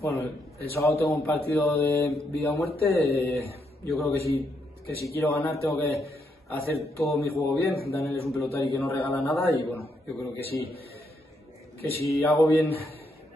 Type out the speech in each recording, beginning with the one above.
Bueno, el sábado tengo un partido de vida o muerte. Eh, yo creo que si, que si quiero ganar tengo que hacer todo mi juego bien. Daniel es un pelotari que no regala nada y bueno, yo creo que si, que si hago bien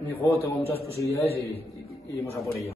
mi juego tengo muchas posibilidades y, y- y iremos a por ello.